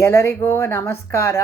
ಎಲ್ಲರಿಗೂ ನಮಸ್ಕಾರ.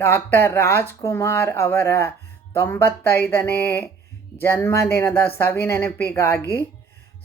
ಡಾಕ್ಟರ್ ರಾಜ್ಕುಮಾರ್ ಅವರ ತೊಂಬತ್ತೈದನೇ ಜನ್ಮದಿನದ ಸವಿನೆನಪಿಗಾಗಿ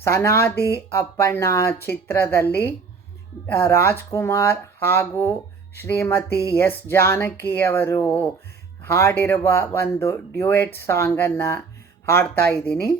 ಸನಾದಿ ಅಪ್ಪಣ್ಣ ಚಿತ್ರದಲ್ಲಿ ರಾಜ್ಕುಮಾರ್ ಹಾಗೂ ಶ್ರೀಮತಿ ಎಸ್ ಜಾನಕಿಯವರು ಹಾಡಿರುವ ಒಂದು ಡ್ಯೂಯೆಟ್ ಸಾಂಗನ್ನು ಹಾಡ್ತಾ ಇದ್ದೀನಿ.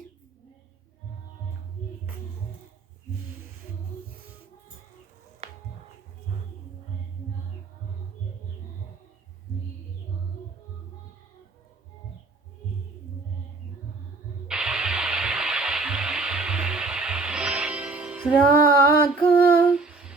रागा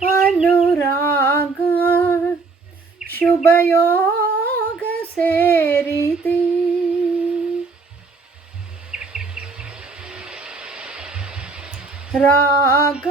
अनुरागा शुभयोग सेरिति राग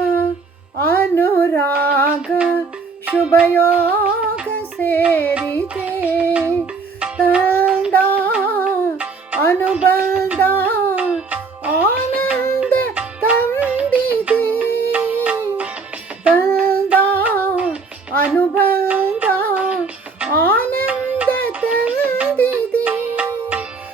अनुराग शुभयोग सेरिते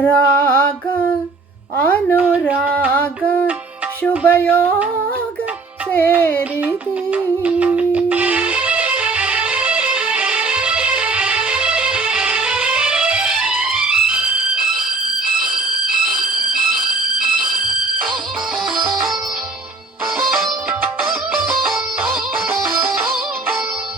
राग अनुराग शुभयोग सेरि।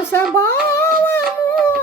Força é boa,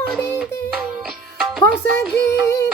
amor em consegui.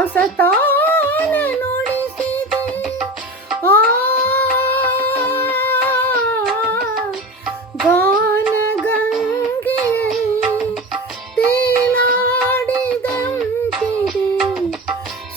ಹೊಸ ತಾನ ನುಡಿಸಿದೆ. ಆ ಗಾನ ಗಂಗೆಯಲ್ಲಿ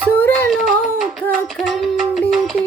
ಸುರಲೋಕ ಕಂಡಿದೆ.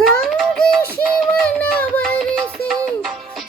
ಗಂಗೆ ಶಿವನ ವರಿಸಿ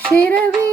ಶಿರವೇರಿದಂತೆ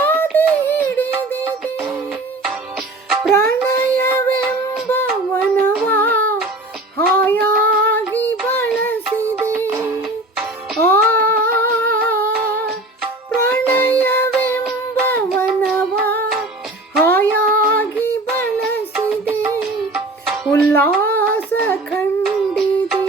ಉಲ್ಲಾಸ ಕಂಡಿದೆ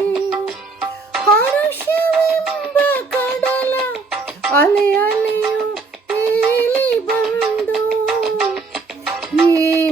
ಹರುಷವೆಂಬ ಕಡಲ ಅಲೆ ಅಲೆಯು ತೇಲಿ ಬಂದು ಈ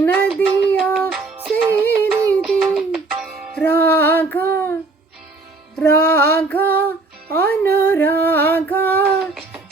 ನದಿಯ ಸೇರಿದೆ ರಾಗ ರಾಗ ಅನುರಾಗ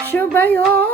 ಶುಭಯೋಗ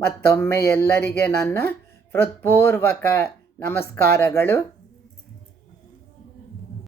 ಮತ್ತೊಮ್ಮೆ ಎಲ್ಲರಿಗೆ ನನ್ನ ಹೃತ್ಪೂರ್ವಕ ನಮಸ್ಕಾರಗಳು.